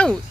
out.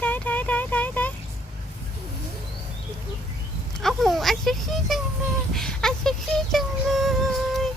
Đây, đây, đây, đây, đây. Oh, anh sexy chăng ơi, anh sexy chăng ơi.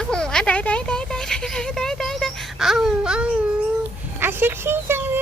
Oh, anh đây, đây, đây, đây, đây, đây, đây, đây. เอาเอาอาเซ็กซี่จังเล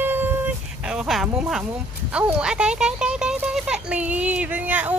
ยเอาหามุมหามุมเอาอะได้ได้ได้ได้ได้ได้นี่เป็นไงโอ้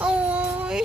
โอ้ย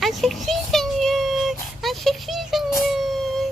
อาเซ็กซี่จังเลยอาเซ็กซี่จังเลย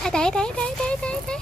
อะได้ได้ได้ได้ได้ได้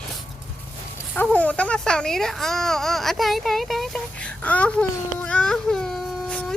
โอ้โหต้องมาเสาร์นี้ด้วยอ้าวอ้าวอะได้ได้ได้ได้อ้าวหูอ้าวหู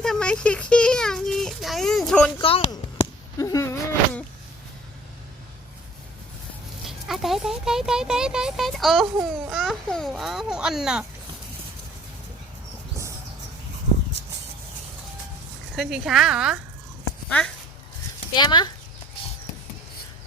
ทำไมเซ็กซี่อย่างนี้ชนกล้อง อื้อหืออะได้ได้ได้ได้ได้ได้ได้โอ้โหโอ้โหโอ้โหอันน่ะขึ้นชิงช้าเหรอ มาเปียมา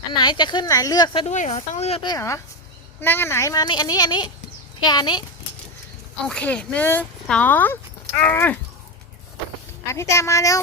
อันไหนจะขึ้นไหนเลือกซะด้วยเหรอ ต้องเลือกด้วยเหรอ นั่งอันไหนมานี่อันนี้อันนี้แค่อันนี้ โอเคหนึ่งสองอะอะพี่แจมมาเร็ว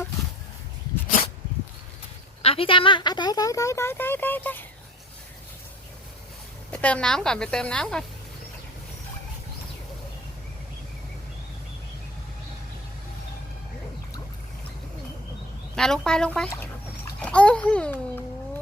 อะพี่แจมมาอะได้ได้ได้ได้ได้ได้ ได้ไปเติมน้ำก่อนไปเติมน้ำก่อนมาลงไปลงไปโอ้โห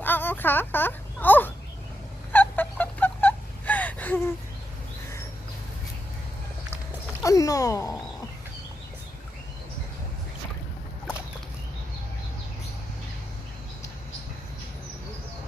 เอาเอาขาขาโอ้ โอ้ no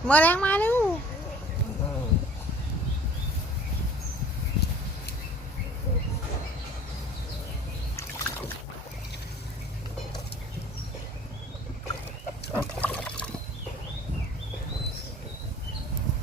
เมื่อแรงมาเร็ว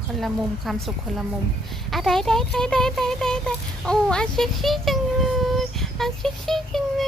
คนละมุมความสุขคนละมุมอะได้ได้ได้ได้ได้ได้ได้โอ้อาชิชี่จังเลยอาชิชี่จังเล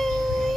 ย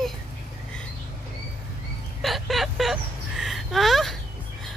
อะ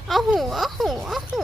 โอ้โหอ้โหอ้โห